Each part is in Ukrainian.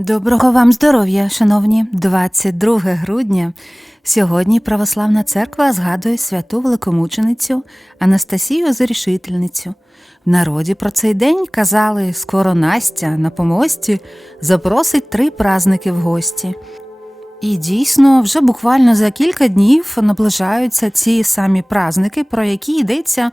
Доброго вам здоров'я, шановні, 22 грудня. Сьогодні Православна церква згадує святу великомученицю Анастасію Зарішительницю. В народі про цей день казали скоро Настя на помості запросить три празники в гості. І дійсно, вже буквально за кілька днів наближаються ці самі праздники, про які йдеться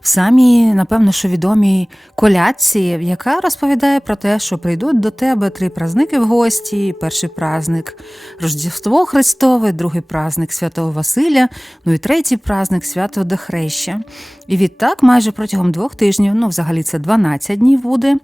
в самій, напевно, що відомій колядці, яка розповідає про те, що прийдуть до тебе три праздники в гості. Перший праздник Рождество Христове, другий праздник Святого Василя, ну і третій праздник Святого Дохреща. І відтак, майже протягом двох тижнів, ну взагалі це 12 днів буде,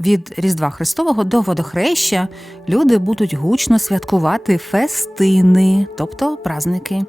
від Різдва Христового до водохреща люди будуть гучно святкувати фестини, тобто праздники.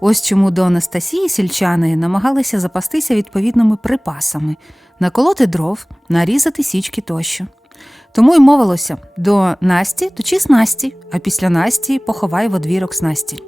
Ось чому до Анастасії сільчани намагалися запастися відповідними припасами, наколоти дров, нарізати січки тощо. Тому й мовилося до Насті точи снасті, а після Насті поховай в одвірок снасті.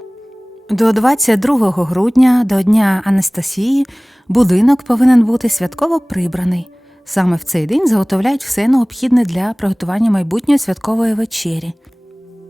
До 22 грудня, до Дня Анастасії, будинок повинен бути святково прибраний. Саме в цей день заготовляють все необхідне для приготування майбутньої святкової вечері.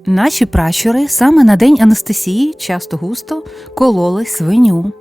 Наші пращури саме на день Анастасії часто густо кололи свиню.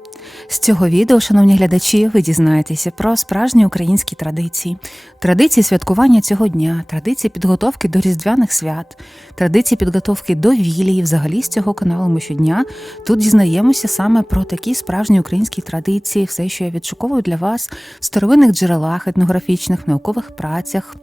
З цього відео, шановні глядачі, ви дізнаєтеся про справжні українські традиції, традиції святкування цього дня, традиції підготовки до різдвяних свят, традиції підготовки до вілії. Взагалі з цього каналу ми щодня тут дізнаємося саме про такі справжні українські традиції, все, що я відшуковую для вас в старовинних джерелах, етнографічних, наукових працях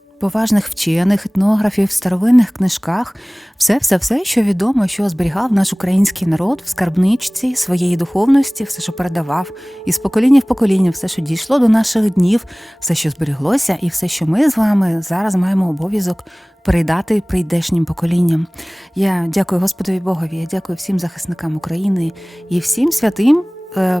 поважних вчених, етнографів, старовинних книжках, все, все, все, що відомо, що зберігав наш український народ в скарбничці своєї духовності, все, що передавав із покоління в покоління, все, що дійшло до наших днів, все, що зберіглося, і все, що ми з вами зараз маємо обов'язок передати прийдешнім поколінням. Я дякую Господові Богові, я дякую всім захисникам України і всім святим. Е,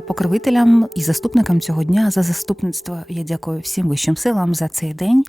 покровителям і заступникам цього дня за заступництво. Я дякую всім вищим силам за цей день.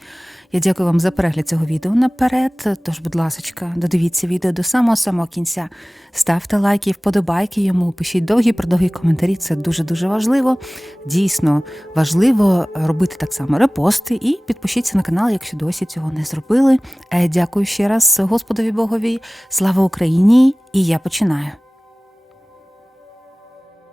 Я дякую вам за перегляд цього відео наперед. Тож, будь ласка, додивіться відео до самого самого кінця. Ставте лайки, вподобайки йому, пишіть довгі продовгі коментарі. Це дуже дуже важливо. Дійсно важливо робити так само репости і підпишіться на канал, якщо досі цього не зробили. Е, дякую ще раз Господові Богові. Слава Україні! І я починаю.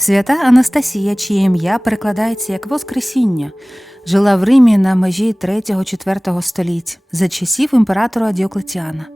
Свята Анастасія, чиє ім'я перекладається як Воскресіння, жила в Римі на межі 3-4 століть за часів імператора Діоклетіана.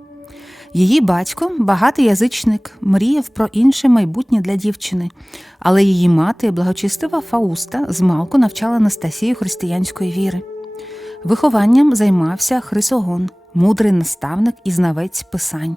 Її батько, багатий язичник, мріяв про інше майбутнє для дівчини, але її мати, благочестива Фауста, змалку навчала Анастасію християнської віри. Вихованням займався Хрисогон, мудрий наставник і знавець писань.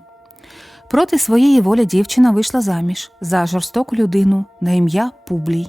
Проти своєї волі дівчина вийшла заміж за жорстоку людину на ім'я Публій.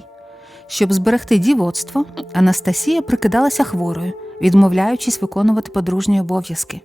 Щоб зберегти дівоцтво, Анастасія прикидалася хворою, відмовляючись виконувати подружні обов'язки.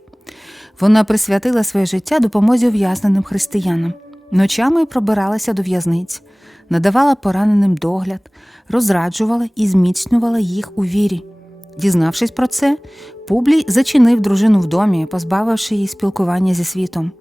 Вона присвятила своє життя допомозі ув'язненим християнам, ночами пробиралася до в'язниць, надавала пораненим догляд, розраджувала і зміцнювала їх у вірі. Дізнавшись про це, Публій зачинив дружину в домі, позбавивши її спілкування зі світом.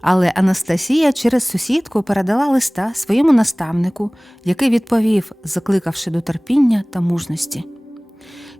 Але Анастасія через сусідку передала листа своєму наставнику, який відповів, закликавши до терпіння та мужності.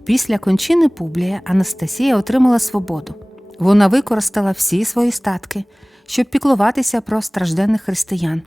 Після кончини Публія Анастасія отримала свободу. Вона використала всі свої статки, щоб піклуватися про стражденних християн.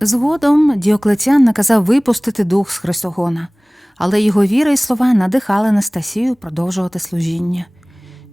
Згодом Діоклетян наказав випустити дух з Хрисогона, але його віра і слова надихали Анастасію продовжувати служіння.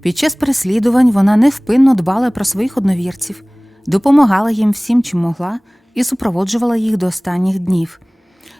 Під час переслідувань вона невпинно дбала про своїх одновірців допомагала їм всім, чим могла, і супроводжувала їх до останніх днів.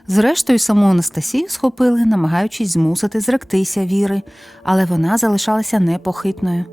Зрештою, саму Анастасію схопили, намагаючись змусити зректися віри, але вона залишалася непохитною.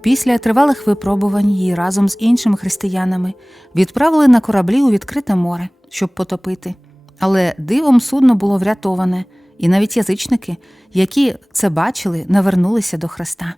Після тривалих випробувань її разом з іншими християнами відправили на кораблі у відкрите море, щоб потопити. Але дивом судно було врятоване, і навіть язичники, які це бачили, навернулися до Христа.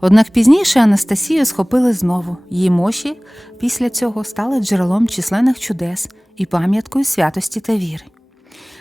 Однак пізніше Анастасію схопили знову. Її мощі після цього стали джерелом численних чудес і пам'яткою святості та віри.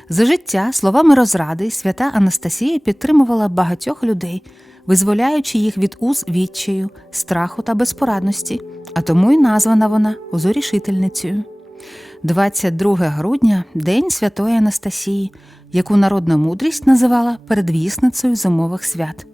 За життя, словами розради, свята Анастасія підтримувала багатьох людей, визволяючи їх від уз відчаю, страху та безпорадності, а тому й названа вона узорішительницею. 22 грудня День Святої Анастасії, яку народна мудрість називала передвісницею зимових свят.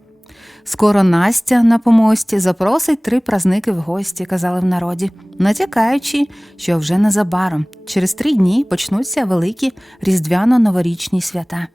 Скоро Настя на помості запросить три празники в гості, казали в народі, натякаючи, що вже незабаром, через три дні почнуться великі різдвяно-новорічні свята.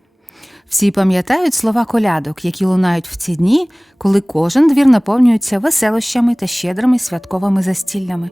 Всі пам'ятають слова колядок, які лунають в ці дні, коли кожен двір наповнюється веселощами та щедрими святковими застіллями.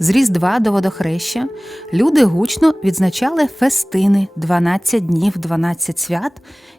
З Різдва до водохреща люди гучно відзначали фестини 12 днів, 12 свят,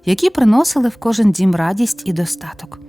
які приносили в кожен дім радість і достаток.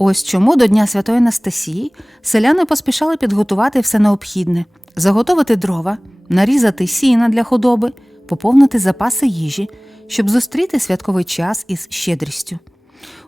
Ось чому до Дня Святої Анастасії селяни поспішали підготувати все необхідне, заготовити дрова, нарізати сіна для худоби, поповнити запаси їжі, щоб зустріти святковий час із щедрістю.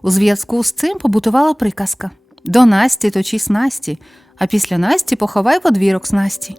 У зв'язку з цим побутувала приказка до Насті точи снасті, а після Насті поховай подвірок снасті.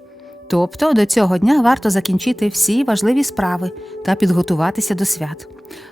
Тобто до цього дня варто закінчити всі важливі справи та підготуватися до свят.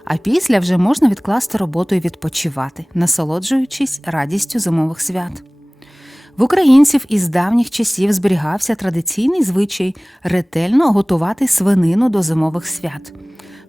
А після вже можна відкласти роботу і відпочивати, насолоджуючись радістю зимових свят. В українців із давніх часів зберігався традиційний звичай ретельно готувати свинину до зимових свят.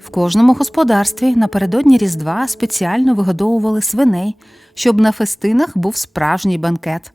В кожному господарстві напередодні Різдва спеціально вигодовували свиней, щоб на фестинах був справжній банкет.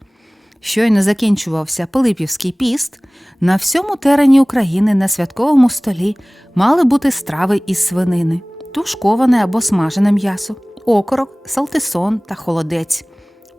Щойно закінчувався Пилипівський піст, на всьому терені України на святковому столі мали бути страви із свинини, тушковане або смажене м'ясо, окорок, салтисон та холодець.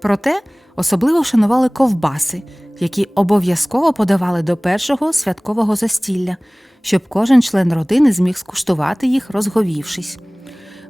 Проте особливо шанували ковбаси, які обов'язково подавали до першого святкового застілля, щоб кожен член родини зміг скуштувати їх, розговівшись.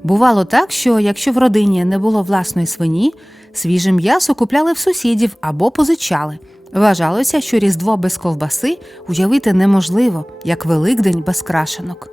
Бувало так, що якщо в родині не було власної свині, свіже м'ясо купляли в сусідів або позичали. Вважалося, що Різдво без ковбаси уявити неможливо, як Великдень без крашенок.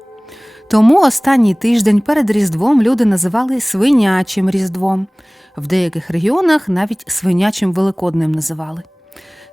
Тому останній тиждень перед Різдвом люди називали свинячим Різдвом. В деяких регіонах навіть свинячим Великоднем називали.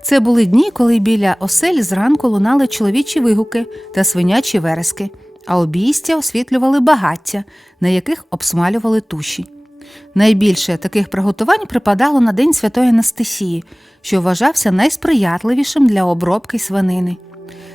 Це були дні, коли біля осель зранку лунали чоловічі вигуки та свинячі верески, а обійстя освітлювали багаття, на яких обсмалювали туші. Найбільше таких приготувань припадало на День Святої Анастасії, що вважався найсприятливішим для обробки свинини.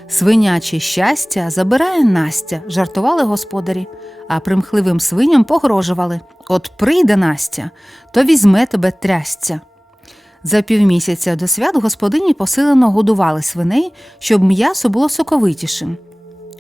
Свиняче щастя забирає Настя, жартували господарі, а примхливим свиням погрожували От прийде Настя, то візьме тебе трясця. За півмісяця до свят господині посилено годували свиней, щоб м'ясо було соковитішим.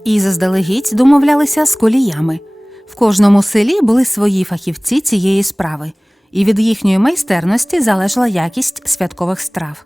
І заздалегідь домовлялися з коліями. В кожному селі були свої фахівці цієї справи, і від їхньої майстерності залежала якість святкових страв.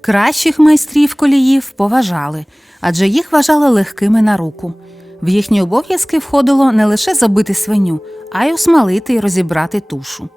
Кращих майстрів коліїв поважали, адже їх вважали легкими на руку. В їхні обов'язки входило не лише забити свиню, а й осмалити і розібрати тушу.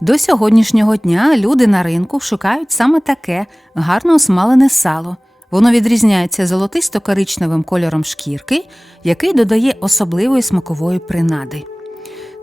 До сьогоднішнього дня люди на ринку шукають саме таке гарно осмалене сало. Воно відрізняється золотисто-коричневим кольором шкірки, який додає особливої смакової принади.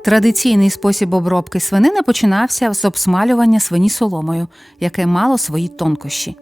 Традиційний спосіб обробки свинини починався з обсмалювання свині соломою, яке мало свої тонкощі.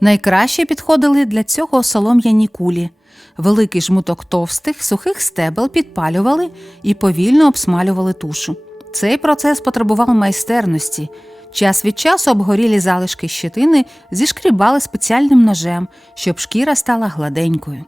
Найкраще підходили для цього солом'яні кулі. Великий жмуток товстих, сухих стебел підпалювали і повільно обсмалювали тушу. Цей процес потребував майстерності. Час від часу обгорілі залишки щетини зішкрібали спеціальним ножем, щоб шкіра стала гладенькою.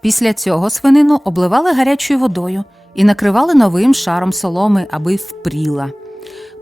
Після цього свинину обливали гарячою водою і накривали новим шаром соломи, аби впріла.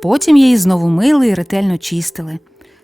Потім її знову мили і ретельно чистили.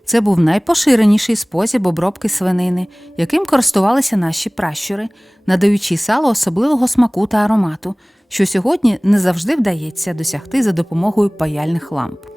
Це був найпоширеніший спосіб обробки свинини, яким користувалися наші пращури, надаючи сало особливого смаку та аромату, що сьогодні не завжди вдається досягти за допомогою паяльних ламп.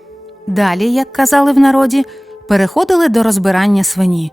Далі, як казали в народі, переходили до розбирання свині.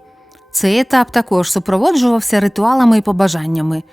Цей етап також супроводжувався ритуалами і побажаннями.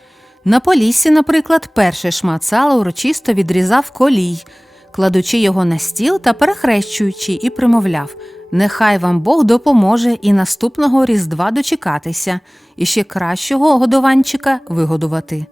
На поліссі, наприклад, перший шмат сала урочисто відрізав колій, кладучи його на стіл та перехрещуючи, і примовляв Нехай вам Бог допоможе і наступного Різдва дочекатися, і ще кращого годованчика вигодувати.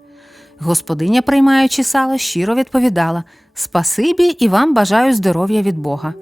Господиня, приймаючи сало, щиро відповідала Спасибі і вам бажаю здоров'я від Бога.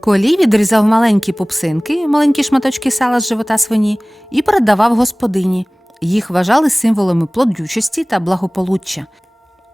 Колій відрізав маленькі пупсинки, маленькі шматочки сала з живота свині, і передавав господині. Їх вважали символами плодючості та благополуччя,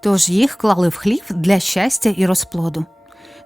тож їх клали в хлів для щастя і розплоду.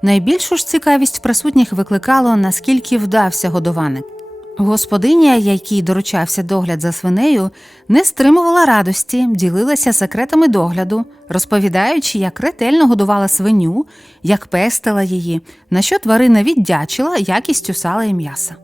Найбільшу ж цікавість присутніх викликало, наскільки вдався годованик. Господиня, якій доручався догляд за свинею, не стримувала радості, ділилася секретами догляду, розповідаючи, як ретельно годувала свиню, як пестила її, на що тварина віддячила якістю сала і м'яса.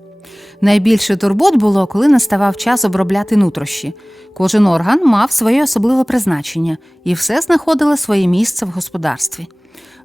Найбільше турбот було, коли наставав час обробляти нутрощі. Кожен орган мав своє особливе призначення, і все знаходило своє місце в господарстві.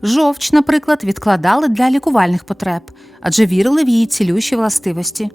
Жовч, наприклад, відкладали для лікувальних потреб, адже вірили в її цілющі властивості.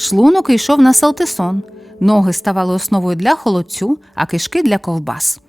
Шлунок йшов на салтисон, ноги ставали основою для холодцю, а кишки для ковбас.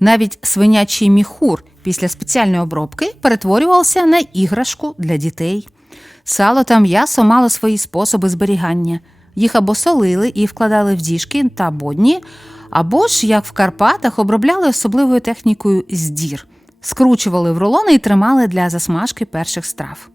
Навіть свинячий міхур після спеціальної обробки перетворювався на іграшку для дітей. Сало та м'ясо мало свої способи зберігання. Їх або солили і вкладали в діжки та бодні, або ж, як в Карпатах, обробляли особливою технікою здір, скручували в рулони і тримали для засмажки перших страв.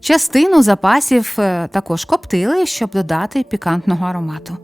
Частину запасів е, також коптили, щоб додати пікантного аромату.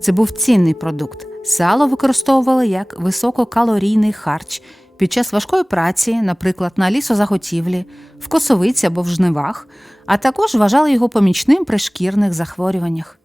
Це був цінний продукт. Сало використовували як висококалорійний харч під час важкої праці, наприклад, на лісозаготівлі, в косовиці або в жнивах, а також вважали його помічним при шкірних захворюваннях.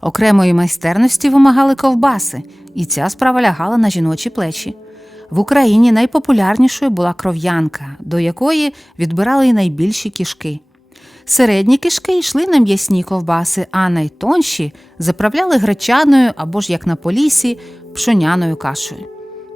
Окремої майстерності вимагали ковбаси, і ця справа лягала на жіночі плечі. В Україні найпопулярнішою була кров'янка, до якої відбирали й найбільші кішки. Середні кишки йшли на м'ясні ковбаси, а найтонші заправляли гречаною або ж як на полісі, пшоняною кашею.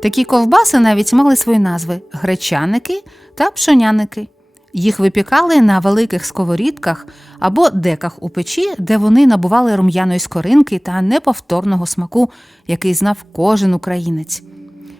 Такі ковбаси навіть мали свої назви гречаники та пшоняники. Їх випікали на великих сковорідках або деках у печі, де вони набували рум'яної скоринки та неповторного смаку, який знав кожен українець.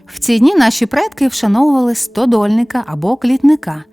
В ці дні наші предки вшановували стодольника або клітника,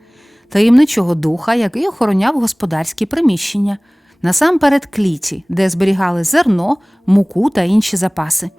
таємничого духа, який охороняв господарські приміщення, насамперед кліті, де зберігали зерно, муку та інші запаси.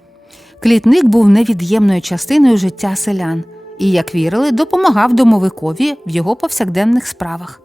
Клітник був невід'ємною частиною життя селян і, як вірили, допомагав домовикові в його повсякденних справах.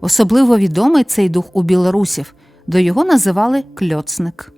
Особливо відомий цей дух у білорусів, до його називали кльоцник.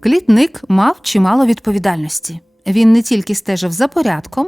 Клітник мав чимало відповідальності. Він не тільки стежив за порядком,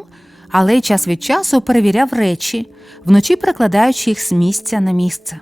але й час від часу перевіряв речі, вночі перекладаючи їх з місця на місце.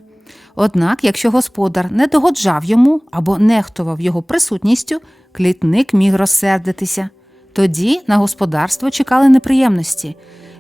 Однак, якщо господар не догоджав йому або нехтував його присутністю, клітник міг розсердитися. Тоді на господарство чекали неприємності.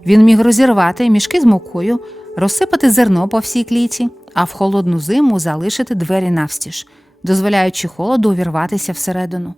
Він міг розірвати мішки з мукою, розсипати зерно по всій кліті, а в холодну зиму залишити двері навстіж, дозволяючи холоду увірватися всередину.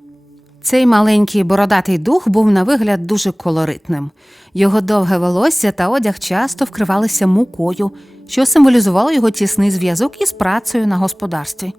Цей маленький бородатий дух був на вигляд дуже колоритним. Його довге волосся та одяг часто вкривалися мукою, що символізувало його тісний зв'язок із працею на господарстві.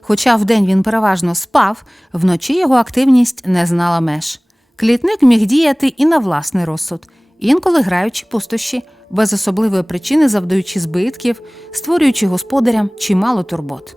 Хоча вдень він переважно спав, вночі його активність не знала меж. Клітник міг діяти і на власний розсуд, інколи граючи пустощі, без особливої причини завдаючи збитків, створюючи господарям чимало турбот.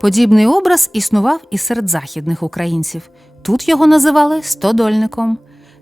Подібний образ існував і серед західних українців. Тут його називали стодольником.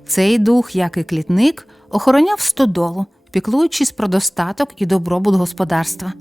Цей дух, як і клітник, охороняв стодолу, піклуючись про достаток і добробут господарства.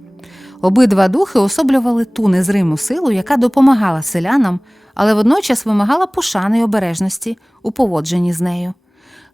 Обидва духи особлювали ту незриму силу, яка допомагала селянам, але водночас вимагала пошани й обережності у поводженні з нею.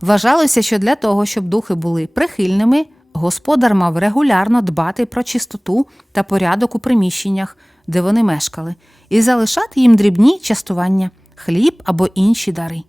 Вважалося, що для того, щоб духи були прихильними, господар мав регулярно дбати про чистоту та порядок у приміщеннях, де вони мешкали, і залишати їм дрібні частування, хліб або інші дари.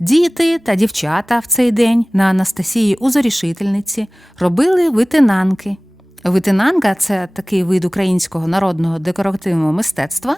Діти та дівчата в цей день на Анастасії Узорішительниці робили витинанки. Витинанка це такий вид українського народного декоративного мистецтва,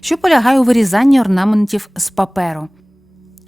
що полягає у вирізанні орнаментів з паперу.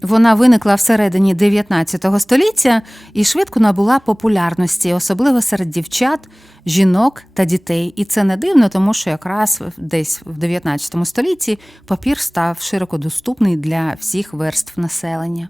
Вона виникла всередині 19 століття і швидко набула популярності, особливо серед дівчат, жінок та дітей. І це не дивно, тому що якраз десь в 19 столітті папір став широко доступний для всіх верств населення.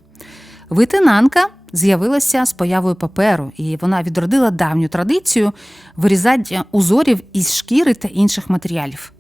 Витинанка з'явилася з появою паперу, і вона відродила давню традицію вирізання узорів із шкіри та інших матеріалів.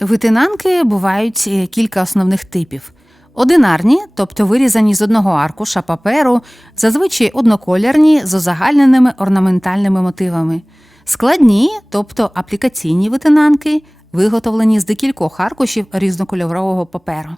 Витинанки бувають кілька основних типів. Одинарні, тобто вирізані з одного аркуша паперу, зазвичай одноколірні з узагальненими орнаментальними мотивами, складні, тобто аплікаційні витинанки, виготовлені з декількох аркушів різнокольорового паперу.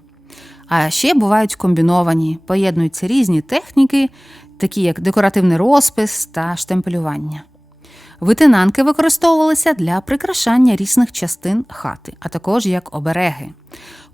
А ще бувають комбіновані, поєднуються різні техніки, такі як декоративний розпис та штемпелювання. Витинанки використовувалися для прикрашання різних частин хати, а також як обереги.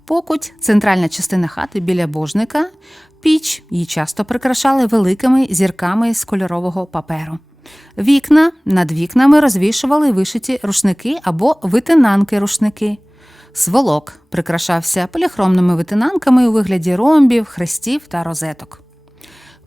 Покуть центральна частина хати біля божника, піч її часто прикрашали великими зірками з кольорового паперу. Вікна над вікнами розвішували вишиті рушники або витинанки-рушники. Сволок прикрашався поліхромними витинанками у вигляді ромбів, хрестів та розеток.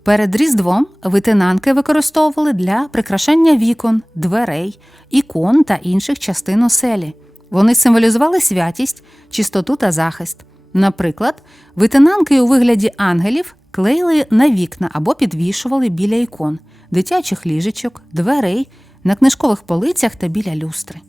Перед Різдвом витинанки використовували для прикрашання вікон, дверей, ікон та інших частин оселі. Вони символізували святість, чистоту та захист. Наприклад, витинанки у вигляді ангелів клеїли на вікна або підвішували біля ікон, дитячих ліжечок, дверей, на книжкових полицях та біля люстри.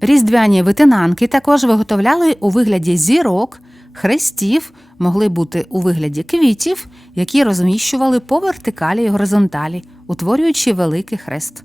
Різдвяні витинанки також виготовляли у вигляді зірок, хрестів, могли бути у вигляді квітів, які розміщували по вертикалі і горизонталі, утворюючи великий хрест.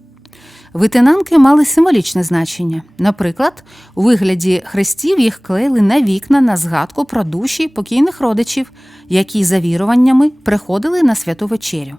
Витинанки мали символічне значення. Наприклад, у вигляді хрестів їх клеїли на вікна на згадку про душі покійних родичів, які за віруваннями приходили на святу вечерю.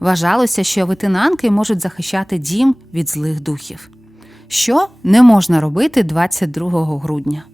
Вважалося, що витинанки можуть захищати дім від злих духів. Що не можна робити 22 грудня?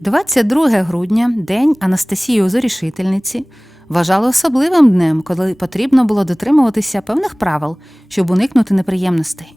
22 грудня, день Анастасії Озорішительниці, вважали особливим днем, коли потрібно було дотримуватися певних правил, щоб уникнути неприємностей.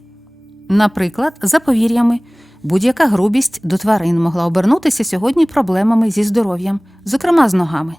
Наприклад, за повір'ями, будь-яка грубість до тварин могла обернутися сьогодні проблемами зі здоров'ям, зокрема з ногами.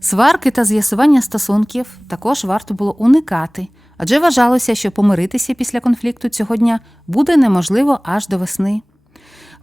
Сварки та з'ясування стосунків також варто було уникати, адже вважалося, що помиритися після конфлікту цього дня буде неможливо аж до весни.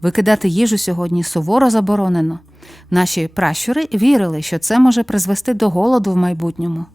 Викидати їжу сьогодні суворо заборонено. Наші пращури вірили, що це може призвести до голоду в майбутньому.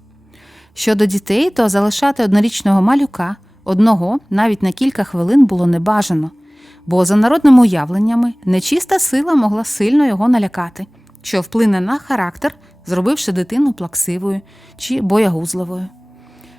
Щодо дітей, то залишати однорічного малюка одного навіть на кілька хвилин було небажано, бо за народними уявленнями нечиста сила могла сильно його налякати, що вплине на характер, зробивши дитину плаксивою чи боягузливою.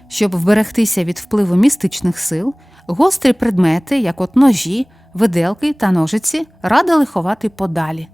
Щоб вберегтися від впливу містичних сил, гострі предмети, як от ножі, виделки та ножиці, радили ховати подалі.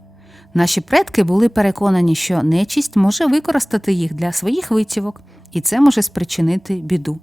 Наші предки були переконані, що нечість може використати їх для своїх витівок, і це може спричинити біду.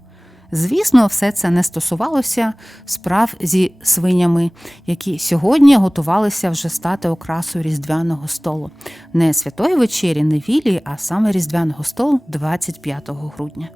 Звісно, все це не стосувалося справ зі свинями, які сьогодні готувалися вже стати окрасою різдвяного столу. Не святої вечері, не вілії, а саме різдвяного столу 25 грудня.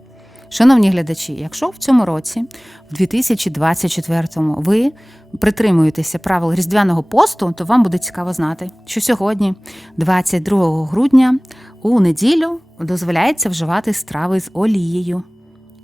Шановні глядачі, якщо в цьому році, в 2024-му, ви притримуєтеся правил різдвяного посту, то вам буде цікаво знати, що сьогодні, 22 грудня, у неділю дозволяється вживати страви з олією.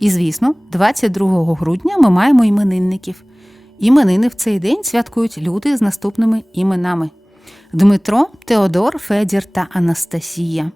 І, звісно, 22 грудня ми маємо іменинників. Іменини в цей день святкують люди з наступними іменами: Дмитро, Теодор, Федір та Анастасія.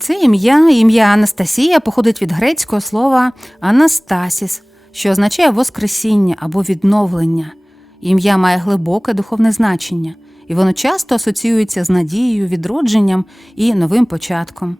Це ім'я, ім'я Анастасія походить від грецького слова Анастасіс, що означає Воскресіння або відновлення. Ім'я має глибоке духовне значення, і воно часто асоціюється з надією, відродженням і новим початком.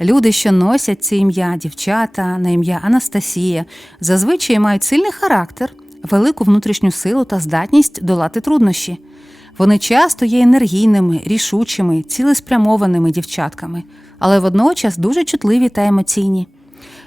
Люди, що носять це ім'я, дівчата на ім'я Анастасія, зазвичай мають сильний характер, велику внутрішню силу та здатність долати труднощі. Вони часто є енергійними, рішучими, цілеспрямованими дівчатками, але водночас дуже чутливі та емоційні.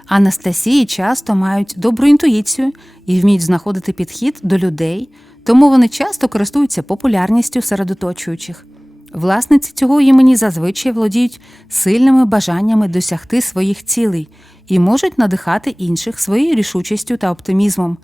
Анастасії часто мають добру інтуїцію і вміють знаходити підхід до людей, тому вони часто користуються популярністю серед оточуючих. Власниці цього імені зазвичай володіють сильними бажаннями досягти своїх цілей і можуть надихати інших своєю рішучістю та оптимізмом.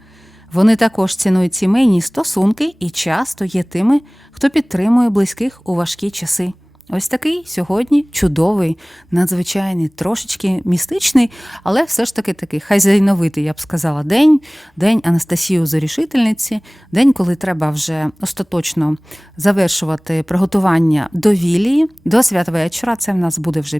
Вони також цінують сімейні стосунки і часто є тими, хто підтримує близьких у важкі часи. Ось такий сьогодні чудовий, надзвичайний, трошечки містичний, але все ж таки такий хазяйновитий, я б сказала, день, день Анастасії Зорішительниці, день, коли треба вже остаточно завершувати приготування до вілії, до святвечора. Це в нас буде вже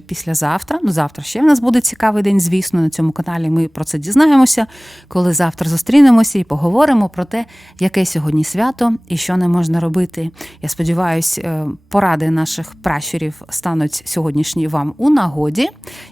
післязавтра. Ну, завтра ще в нас буде цікавий день, звісно, на цьому каналі ми про це дізнаємося, коли завтра зустрінемося і поговоримо про те, яке сьогодні свято і що не можна робити. Я сподіваюся, поради наших пращурів стануть сьогоднішні вам у нагоді.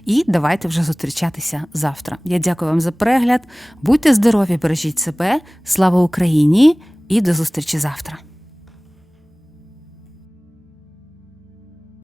І давайте вже зустрічатися завтра. Я дякую вам за перегляд. Будьте здорові, бережіть себе, слава Україні і до зустрічі завтра.